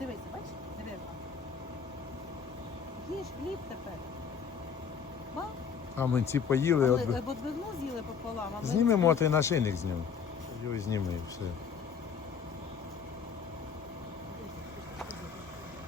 Дивися, бачиш? Яка. Їж хліб тепер. Ба? А ми ці поїли. Але, От... бо двигну з'їли пополам, а ми... Знімемо, а ти нашийник з нього. Його зніми і все.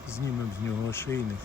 Знімемо з нього ошейник.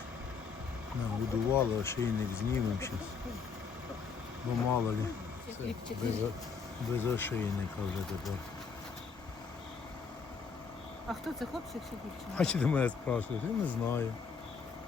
Нагодували, ошейник знімемо зараз. Бо мало ли. Це без, без ошейника вже тепер. А хто це, хлопчик чи дівчина? А чи ти мене спрашуєш? Я не знаю.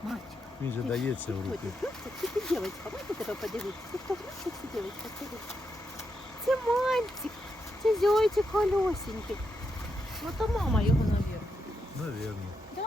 Мальчик. Він же дається в руки. Це ти дівчинка, можете тебе подивитися? Це хлопчик чи дівчинка? Це мальчик. Це зойчик колесенький. Ну то мама його, навірно. Навірно. Да?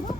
Мама?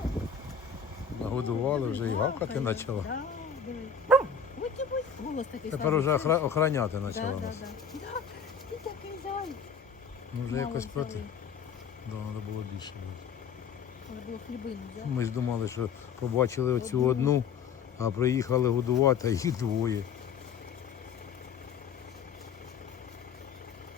Нагодували вже і гавкати почала. Да, диви. Ось і ось голос такий. Тепер вже охра- охороняти почала нас. да. Да, ти такий зай. Ну вже якось проти. Да, треба було більше. Треба було хлібину, да? Ми ж думали, що побачили оцю одну, а приїхали годувати, а їх двоє.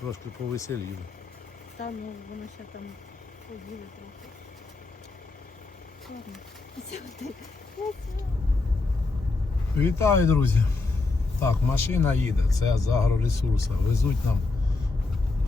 Трошки повеселіли. Та ну, воно ще там поділи трохи. Вітаю, друзі. Так, машина їде, це з агроресурсу. Везуть нам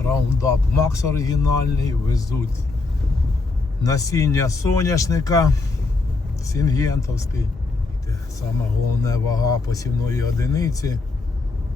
раундап Макс оригінальний, везуть насіння соняшника Сінгентовський. Саме головне вага посівної одиниці.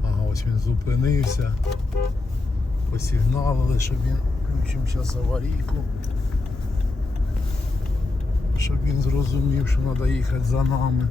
Ага, ось він зупинився. Посигналили, щоб він включимо зараз аварійку. Щоб він зрозумів, що треба їхати за нами.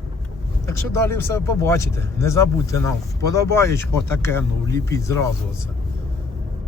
Так що далі все побачите. Не забудьте нам вподобаєчко таке, ну ліпіть зразу оце.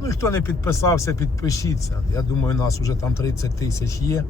Ну і хто не підписався, підпишіться. Я думаю, нас вже там 30 тисяч є.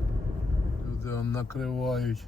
Люди накривають,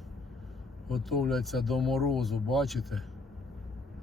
готовляться до морозу, бачите?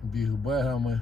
Бігбегами.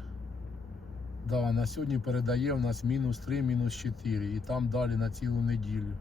Да, на сьогодні передає в нас мінус 3, мінус 4 і там далі на цілу неділю.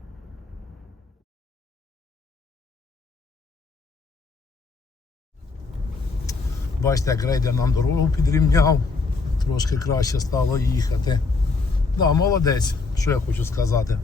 Бачите, як грейдер нам дорогу підрівняв, трошки краще стало їхати. Да, молодець, що я хочу сказати.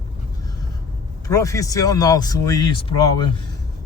Професіонал своєї справи.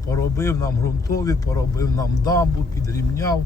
Поробив нам ґрунтові, поробив нам дамбу, підрівняв.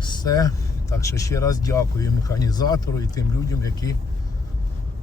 Все. Так що ще раз дякую механізатору і тим людям, які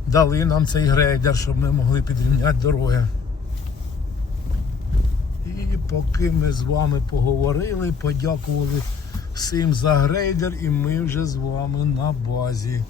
дали нам цей грейдер, щоб ми могли підрівняти дороги. І поки ми з вами поговорили, подякували всім за грейдер, і ми вже з вами на базі.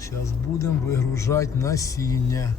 Зараз будемо вигружати насіння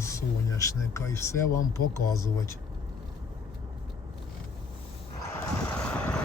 соняшника і все вам показувати.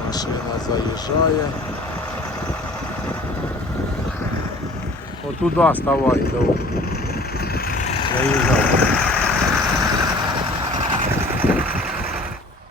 Машина заїжджає. Отуда ставайте. о. Заїжджайте.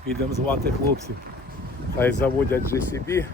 Підемо звати хлопців. Хай заводять GCB.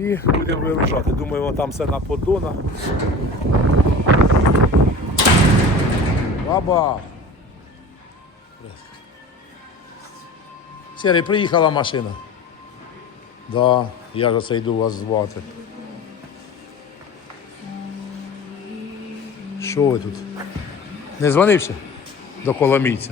І будемо вирушати. Думаємо, там все на поддонах. Баба! Сірий, приїхала машина. Да, я ж оце йду вас звати. Що ви тут? Не дзвонив ще до коломійця?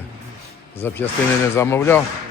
Запчастини не замовляв.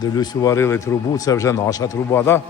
Дивлюсь, уварили трубу, це вже наша труба, так? Да?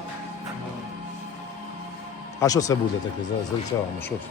А що це буде таке за з рычагами? Що це?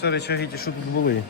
Це, речаги, ті, що тут були.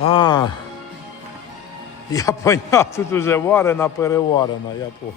А, я поняв, тут уже варена, переварена, я понял.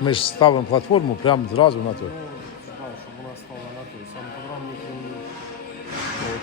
Ми ж ставимо платформу прямо зразу на то.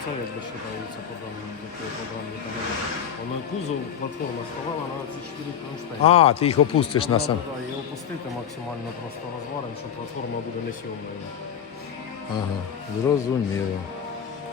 Це якби вважається подрамник, такий подрамник. Воно кузов, платформа ставала на ці 4 кронштейни. А, ти їх опустиш на сам. Так, і опустити максимально просто розваримо, щоб платформа буде несйомною. Ага, зрозуміло.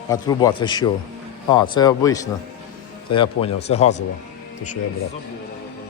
А труба це що? А, це обична. Це я зрозумів, це газова, то що я брав. Забула.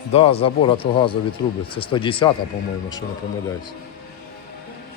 Да, забор, а то газові труби. Це 110, по-моєму, якщо не помиляюсь.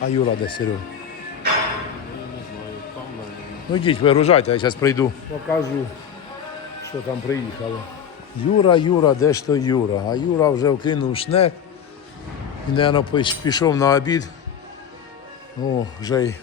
А Юра де Серега? Ну йдіть, вигружайте, я зараз прийду. Покажу, що там приїхало. Юра, Юра, де ж то Юра? А Юра вже вкинув шнек і, мабуть, пішов на обід О, вже й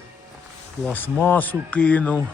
пластмасу кинув.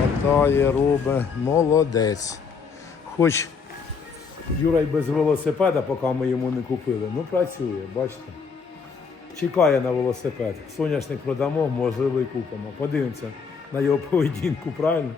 Латає, робить. Молодець. Хоч Юра й без велосипеда, поки ми йому не купили. Ну працює, бачите. Чекає на велосипед. Соняшник продамо, можливо, і купимо. Подивимося на його поведінку, правильно?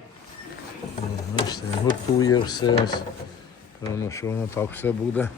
Бачите, готує все. Певно, що воно так все буде.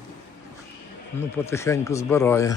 Ну, потихеньку збирає.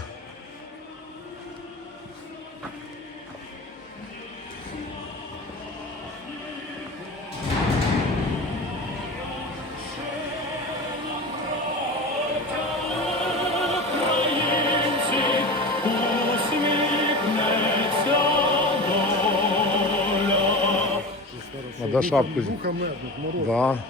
Надо шапку. медних, мороз. Да.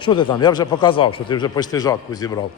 Що ти там? Я вже показав, що ти вже почти жатку зібрав.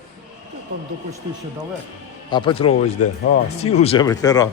Там до почти ще далеко. А Петрович де? А, стіл уже витирав.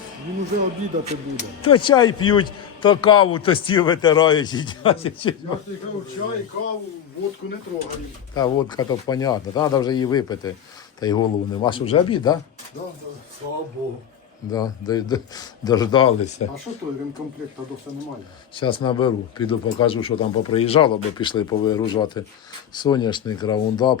Він уже обідати буде. То чай п'ють, то каву, то стіл витирають. їдять. Я ж кажу, чай, каву, водку не трогаю. Та водка то понятно, треба вже її випити. Та й голову нема. А що вже обід, так? Да, да, слава Богу. Да? Да, д- дождалися. А що той, він комплекта досі немає. Зараз наберу. Піду покажу, що там поприїжджало, бо пішли повигружати соняшник, раундап.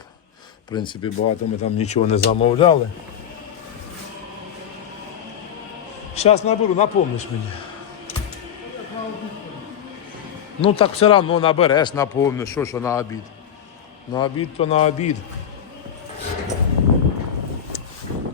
В принципі, багато ми там нічого не замовляли. Зараз наберу, напомниш мені. Ну так все одно набереш, напомниш, що, що на обід. На обід, то на обід.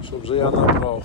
Щоб же я набрав.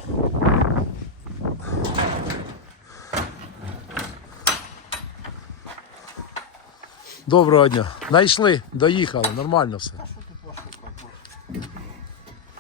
Доброго дня. Знайшли, доїхали, нормально все.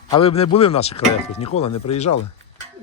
А ви б не були в наших краях тут? Ніколи не приїжджали?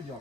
Як?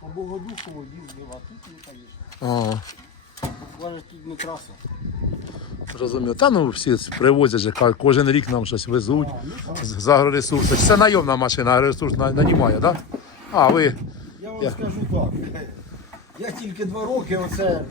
По Богодухову їздив, тут не. Ага, Каже, тут не траса. зрозуміло. Та ну всі привозять же, кожен рік нам щось везуть з агроресурсу. Це найомна машина, агроресурс на- нанімає, так? Да? А, ви. Я вам Я- скажу так. Я тільки два роки оце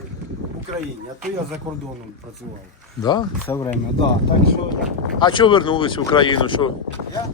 в Україні, а то я за кордоном працював. Да? Все время, да. Так що А чого вернулись в Україну? Що? я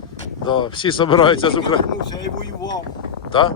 Да, всі збираються з України. повернувся і воював. Да? Да.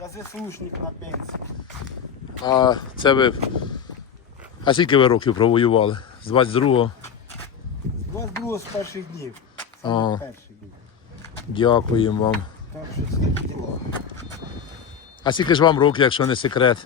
Я ЗСУшник на пенсії. А це ви. А скільки ви років провоювали? З 22-го? 22 з перших днів. Ага. Перших днів. Дякуємо вам. Так що це такі діла. А скільки ж вам років, якщо не секрет?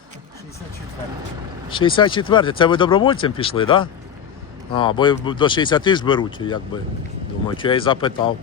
64. 64 це ви добровольцем пішли, так? Да? А, бо до 60 ж беруть, якби. Думаю, що я й запитав.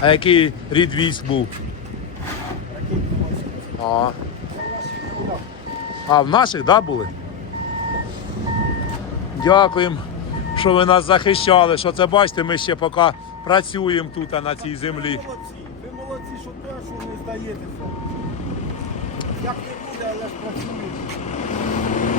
А який рід військ був? А, а в наших, так, да, були? Дякуємо, що ви нас захищали, що це бачите, ми ще поки працюємо тут на цій землі. Ви молодці, що першого не здаєтеся. Як не буде, але ж працюєте.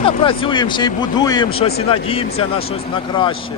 Та працюємо ще й будуємо щось і надіємося на щось на краще.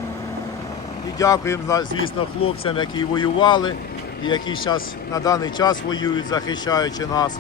І дякуємо, звісно, хлопцям, які воювали і які зараз на даний час воюють, захищаючи нас.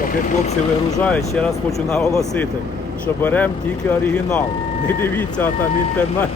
Поки хлопці вигружають, ще раз хочу наголосити, що беремо тільки оригінал. Не дивіться, а там в інтернеті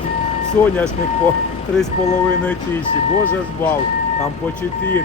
соняшник по 3,5 тисячі. Боже збав, там по 4.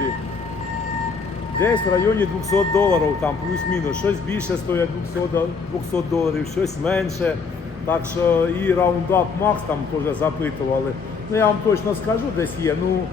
Десь в районі 200 доларів, там плюс-мінус. Щось більше стоїть 200, 200 доларів, щось менше. Так що і Roundup Max там теж запитували. Ну я вам точно скажу, десь є. Ну,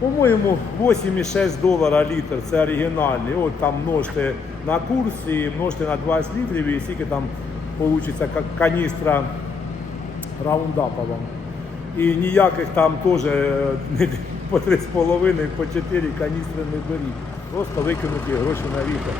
по-моєму, 8,6 долара літр це оригінальний. От там множте на курс і множте на 20 літрів, і скільки там вийде каністра раундапа вам. І ніяких там теж е, по 3,5, по 4 каністри не беріть. Просто викинуті гроші на вітер.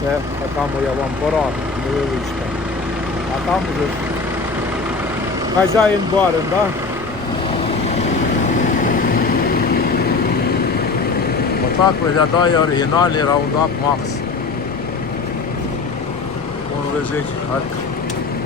Це така моя вам порада невеличка. А там вже хазяїн барин, так? Да? Отак виглядає оригінальний Roundup Max. Лежить.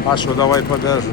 А, що, давай подержу.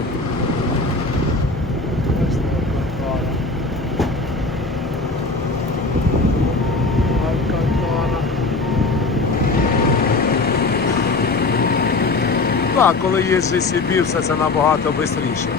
Так, коли є GCB, все це набагато швидше.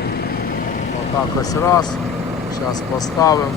Отак ось раз. Зараз поставимо.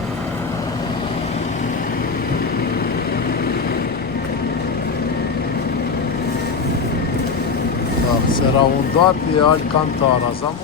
Так, це раундап і Алькантара. Замов.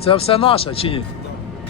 Це все наше чи ні?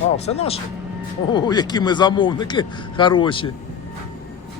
А, все наше? О, які ми замовники хороші.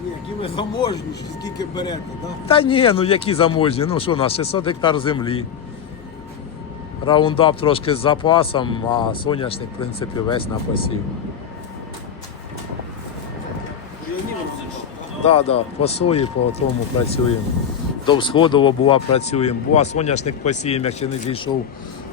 Ні, які ви заможні, що скільки берете, да? Та ні, ну які заможні, ну що у нас 600 гектар землі. Раундап трошки з запасом, а соняшник, в принципі, весь на посів. Так, так, по сої, по тому працюємо. До всходово бува працюємо. Бува соняшник посіємо, якщо не зійшов.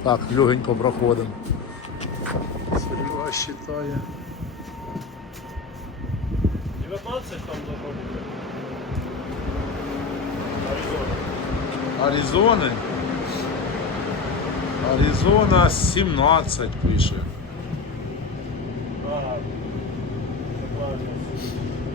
Так, легенько проходимо. Сергій вважає. 19 там заходить. Аризони. Аризона 17 пише. Ага. Правильно.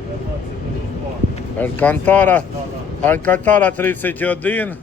19 плюс 2. Алькантара, Да, да. Алькантара 31,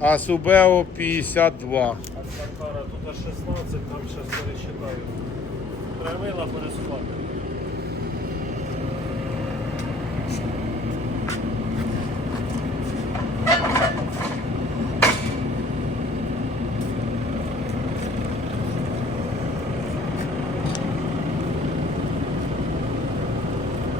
а Субео 52. Алькантара тут 16, там зараз пересчитаю. Правила пересувати.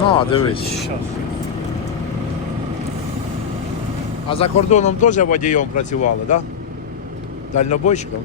На, дивись. Щас. А за кордоном теж водієм працювали, так? Да? Дальнобойщиком?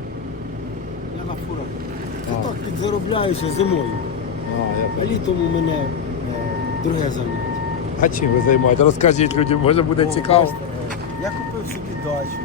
Я на фурах. Я так підзаробляюся зимою. А, я А літом у мене е, друге заняття. А чим ви займаєтесь? Розкажіть людям, може буде О, цікаво. бачите, е, Я купив собі дачу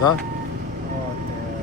Да? от, е,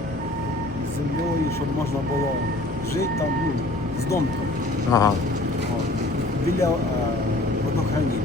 з землею, щоб можна було жити там, ну, з домком. Ага. От, біля е, водохранилища.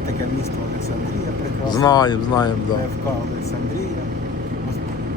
Є таке місто Олександрія, прекрасне. Знаємо, знаємо. Да. ФК Олександрія.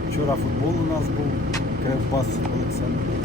Вчора футбол у нас був, Кривбас Олександрія.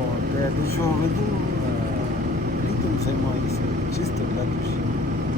От, е, до чого веду, е, літом займаюся чисто для душі.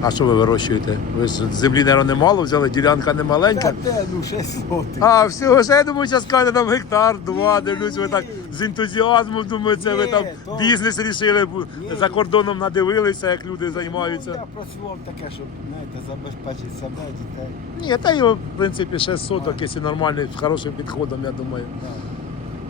А що ви вирощуєте? Ви ж землі, мабуть, немало взяли, ділянка не маленька. Та де, ну 6 сотих. А, всього ж я думаю, зараз каже там гектар, два, дивлюсь, ви ні. так з ентузіазмом, думаю, це ви там то- бізнес рішили, Ні. за кордоном надивилися, як люди Ну, займаються. я працював таке, щоб знаєте, забезпечити себе, дітей. Ні, та його, в принципі, 6 соток, якщо нормальний, з хорошим підходом, я думаю. Да.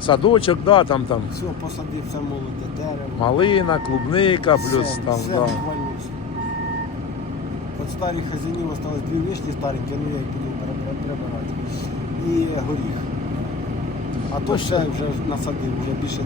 Садочок, да, там там Все, посадив це молоде дерево. малина, клубника, плюс все, там, все да. буквально все. От старих хазяїнів осталось дві вишні старенькі, ну я їх буду перебра- прибирати. І горіх. А то ще вже насадив, вже більше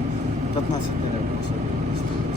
15 дерев насадив.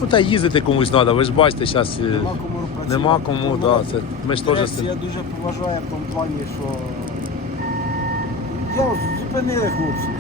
Ну та їздити комусь треба, ви ж бачите, зараз Нема кому працювати. нема кому, Ну, да, це, ми ж теж з цим. Я дуже поважаю в тому плані, що я ось зупинили хлопців.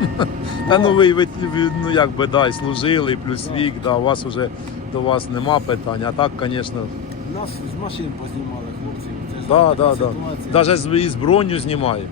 Та ну ви, ви, ви, ну як би, да, і служили, і плюс Да. вік, да, у вас вже до вас нема питань, а так, звісно, Нас з машин познімали хлопців. Це ж да, така да, да. ситуація. Навіть з, із броню знімають.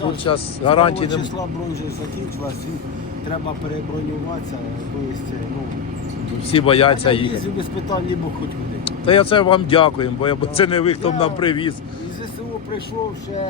Тут зараз Другого не числа вже закінчилась, і треба перебронюватися. Тобто, ну, всі бояться їздю без питань, лібо хоч куди. Та я це вам дякуємо, бо я- Да. це не ви, хто нам привіз. І ЗСУ прийшов ще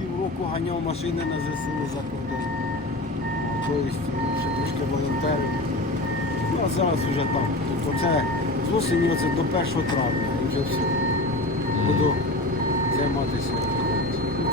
півроку ганяв машини на ЗСУ за кордон. Тобто ще трошки волонтерів. Ну а зараз вже там. Тобто це з осені оце до 1 травня вже все. Буду займатися.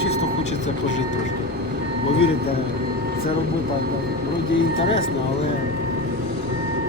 Ну, чисто хочеться пожити трошки. Бо вірите, це робота вроді інтересна, але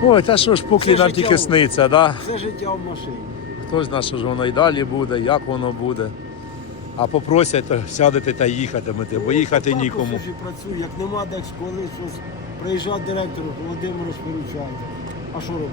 Ой, та що ж, поки Це нам життя. тільки сниться, да? все життя в машині. Хто знає, що ж воно і далі буде, як воно буде. А попросять, то сядете та їхатимете, бо їхати Так, нікому. і працюю, як нема де коли щось приїжджає директор, Володимир виручайте. А що робити?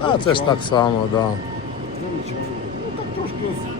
Ну, А це ж так само, так. Да. Ну нічого. Ну так трошки ось.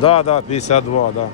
Да, да, 52, да.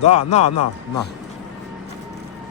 Да, на, на, на.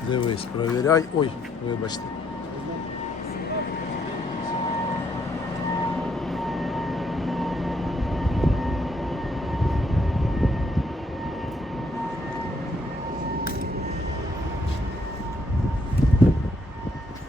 Дивись, провіряй. Ой, вибачте.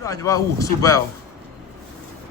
Глянь, вагу, субел.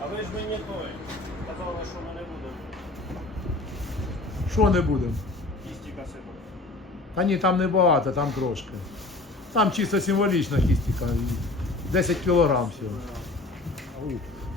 А ви ж мені той. Казали, що ми не будемо. Що не будемо? Та ні, там не багато, там трошки. Там чисто символічна кістика. 10 кілограм всього.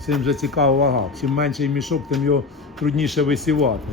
Всім вже цікава вага. Чим менший мішок, тим його трудніше висівати.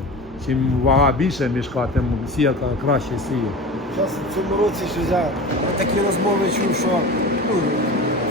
Чим вага більше мішка, тим сіяка краще сіє. Зараз в цьому році ще я такі розмови чув, що ну,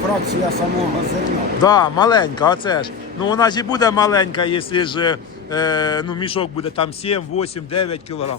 фракція самого зерна. Да, маленька, оце ж. Ну вона ж і буде маленька, якщо ж е, ну, мішок буде там 7, 8, 9 кілограм.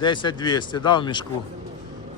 10 200, да, в мішку.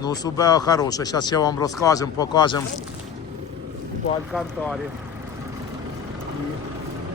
Ну, субео хороше. Зараз ще вам розкажемо, покажемо по Алькантарі і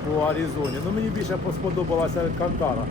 по Аризоні. Ну, мені більше сподобалася Алькантара.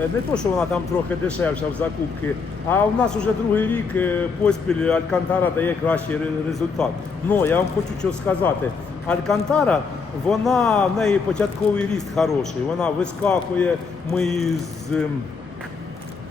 Е, Не то, що вона там трохи дешевша в закупці, а в нас вже другий рік е, поспіль Алькантара дає кращий результат. Ну, я вам хочу що сказати. Алькантара, вона, в неї початковий ріст хороший, вона вискакує, ми з ем,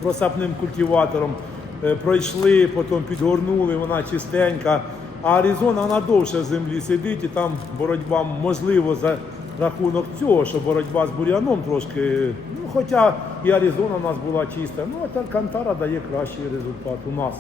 просапним культиватором е, пройшли, потім підгорнули, вона чистенька. А Аризона вона довше в землі сидить і там боротьба можливо за рахунок цього, що боротьба з бур'яном трошки. Ну, хоча і Аризона у нас була чиста. Ну, а та Кантара дає кращий результат у нас.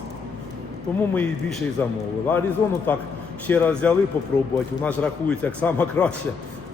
Тому ми її більше і замовили. Аризону так ще раз взяли попробувати. У нас рахується як сама краща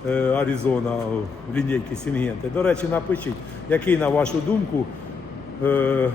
е, Аризона в лінійці Сінгенти. До речі, напишіть, який, на вашу думку, е,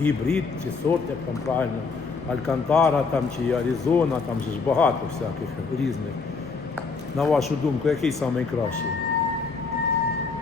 гібрид чи сорт, як там правильно, Алькантара там, чи Аризона, там же ж багато всяких різних. На вашу думку, який найкращий?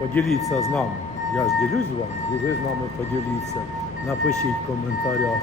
Поділіться з нами. Я ж ділюсь з вами, і ви з нами поділіться. Напишіть в коментарях,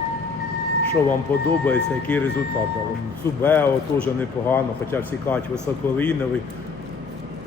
що вам подобається, який результат дали. Субео теж непогано, хоча всі кажуть, високолиновий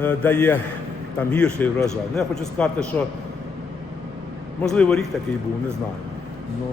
е, дає там гірший врожай. Ну, я хочу сказати, що можливо рік такий був, не знаю. Ну,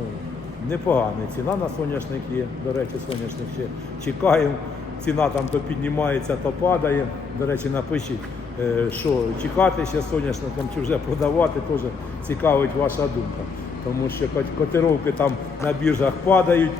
непоганий. Ціна на соняшник є. До речі, соняшник ще чекаємо. Ціна там то піднімається, то падає. До речі, напишіть, е, що чекати ще соняшником чи вже продавати, теж цікавить ваша думка. Тому що кот- котировки там на біржах падають,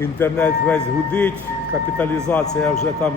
інтернет весь гудить, капіталізація вже там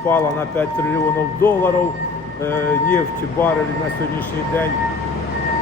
впала на 5 трильйонів доларів. Е, Нефть барель на сьогоднішній день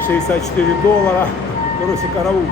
64 долара. Коротше, караул.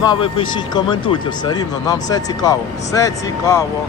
Ну а ви пишіть, коментуйте все рівно, нам все цікаво. Все цікаво.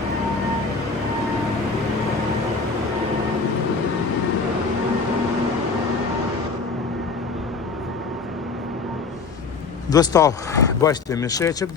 Достав, бачите, мішечок.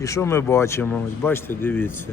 І що ми бачимо? Ось бачите, дивіться.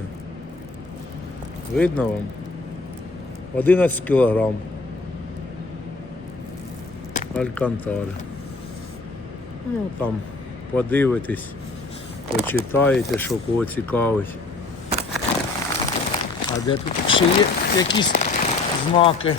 Видно вам? 11 кілограм. Алькантари. Ну там подивитесь, почитаєте, що кого цікавить. А де тут ще є якісь знаки?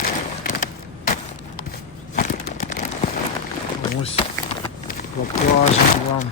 Ось покажемо вам,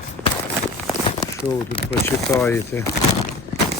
що ви тут прочитаєте.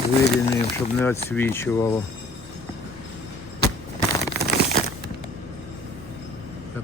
Вирівнюємо, щоб не відсвічувало.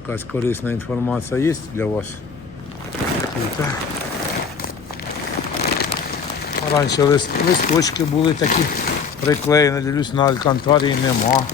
Якась корисна інформація є для вас? Раніше лист, листочки були такі приклеєні, дивлюсь, на алькантарії нема.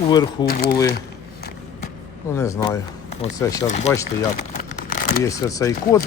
Уверху були. Ну не знаю. Оце зараз бачите, як є оцей код.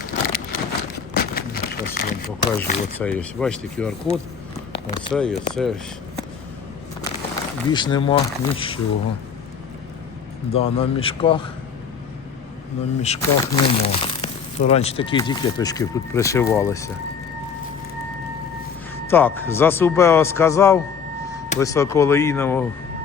Зараз вам покажу оцей ось. Бачите, QR-код. Оце і оце ось. Більш нема нічого. Да, на мішках. На мішках нема. То раніше такі етикеточки тут пришивалися. Так, за Субео сказав.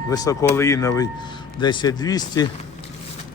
Високоолеїновий 10200.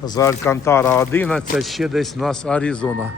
За Алькантара 11, ще десь у нас Аризона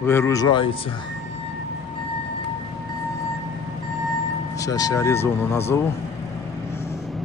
вигружається. Зараз ще Аризону назову.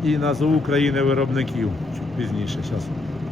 І назву країни виробників. Пізніше. Зараз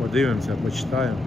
подивимося, почитаємо.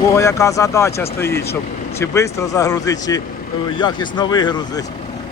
В яка задача стоїть, щоб чи швидко загрузити, чи е, якісно вигрузити.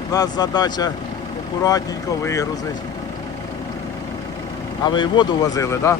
У нас задача акуратненько вигрузити. А ви і воду возили, так? Да?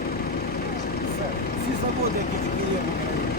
Всі заводи, які тільки є в Україні.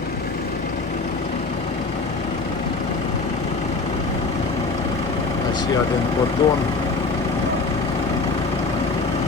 Ще один кордон.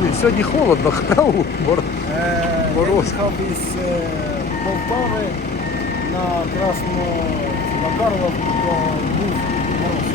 Ні, Сьогодні холодно, храу. Е, Я Мороз. їхав із е, Полтави на Красну на Карловку то був мороз.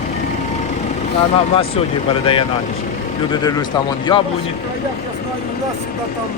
А на, на сьогодні передає на ніч. Люди дивлюсь, там вон яблуні. А як я знаю, у нас сюди там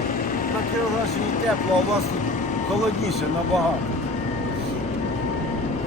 на Кіровоградщині тепло, а у вас тут холодніше набагато.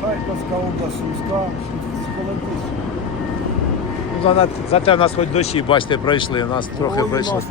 Харківська область, Сумська, щось холодніше. Ну, за- Зате в нас хоч дощі, бачите, пройшли. У нас трохи Ой, пройшли. Нас.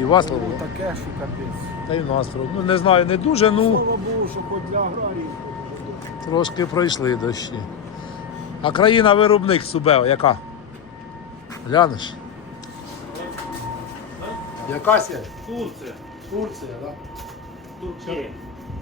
І вас Ливу ливу? таке, що капець. Та й в нас трохи. Ну не знаю, не дуже, ну Слава Богу, що хоч для аграрії. трошки пройшли дощі. А країна виробник Субео, яка? Глянеш? Якась? Турція. Турція, так? Турція.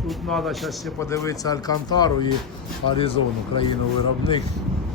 Тут треба зараз ще подивитися Алькантару і Аризону, країну виробник.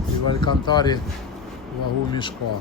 І в Алькантарі вагу мішка.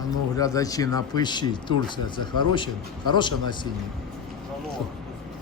А ну, глядачі, напишіть, Турція це хороше, хороше насіння? Шановні.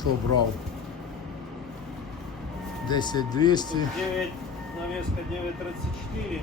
Хто брав? 10 200. 9, навеска 9.34.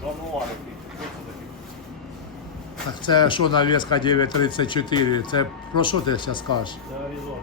Жануари. Що це? Так це що навіска 934? Це про що ти зараз скажеш? Це Аризона.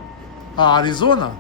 А, Аризона?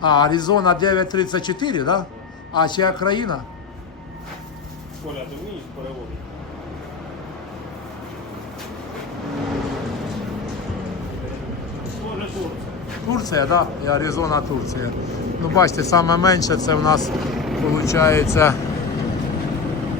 А, Аризона 934, да? А чия країна? Коля, ти вмієш переводити? Схоже Турція. Турція, да? І Аризона, Турція. Ну, бачите, саме менше це в нас виходить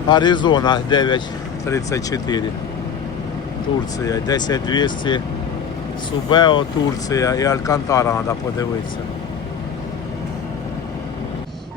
Аризона 934. Турція, 10200 Субео, Турція і Алькантара треба подивитися.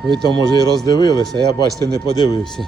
Ви то може і роздивилися, я бачите не подивився.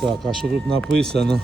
Так, а що тут написано?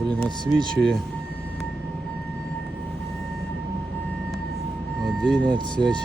Блін, освічує. 11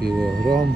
кілограм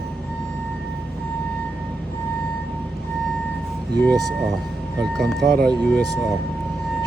USA. Алькантара USA.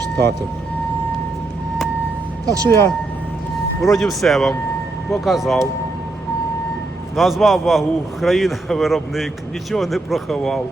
Штати. Так що я вроді все вам показав. Назвав вагу, країна виробник, нічого не проховав.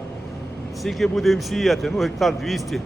Скільки будемо сіяти, ну гектар 200,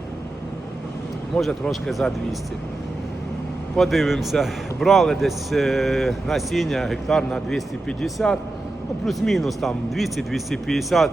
може трошки за 200. Подивимося. Брали десь е, насіння гектар на 250, ну плюс-мінус там 200-250,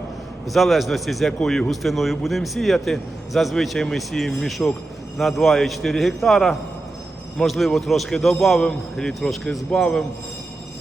в залежності з якою густиною будемо сіяти. Зазвичай ми сіємо мішок на 2,4 гектара. Можливо, трошки додамо, або трошки збавимо.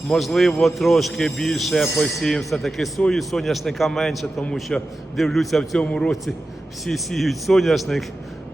Можливо, трошки більше посіємо все-таки сою, соняшника менше, тому що дивлюся в цьому році всі сіють соняшник.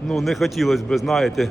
Ну, не хотілося б, знаєте,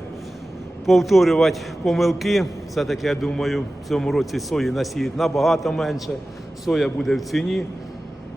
повторювати помилки. Все-таки, я думаю, в цьому році сої насіють набагато менше. Соя буде в ціні.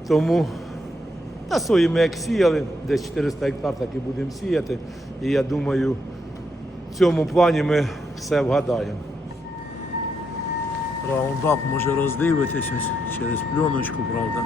Тому та сої ми як сіяли, десь 400 гектар так і будемо сіяти. І я думаю, в цьому плані ми все вгадаємо. Раундап може роздивитися через пленочку, правда.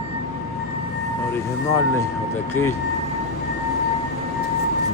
Оригінальний, отакий.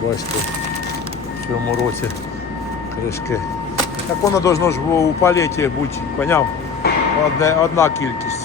Бачите, в цьому році кришки. Так воно должно ж було у палеті бути, поняв? Одна кількість.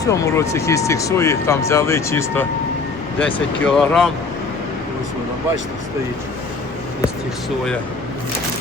В цьому році хістік сої там взяли чисто 10 кілограм. Ось воно, бачите, стоїть хістік соя.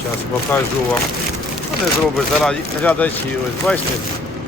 Зараз покажу вам. Ну, не зробить заради глядачі. Ось бачите,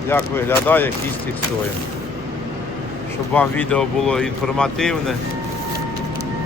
як виглядає кістік соя. Щоб вам відео було інформативне.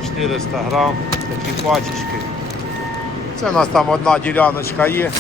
400 грам, такі пачечки. Це у нас там одна діляночка є.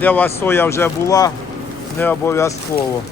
Де у вас соя вже була, не обов'язково.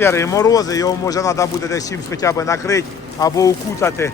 Серий морози, його може треба буде десь чимось хоча б накрити або укутати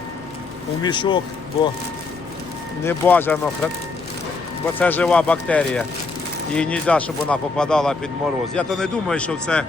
у мішок, бо не бажано, бо це жива бактерія. Їй не можна, щоб вона попадала під мороз. Я то не думаю, що це,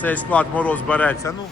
цей склад мороз береться. Ну.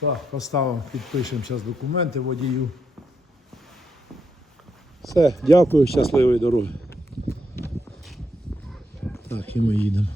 Так, поставимо, підпишемо зараз документи водію. Все, дякую, щасливої дороги. Так, і ми їдемо.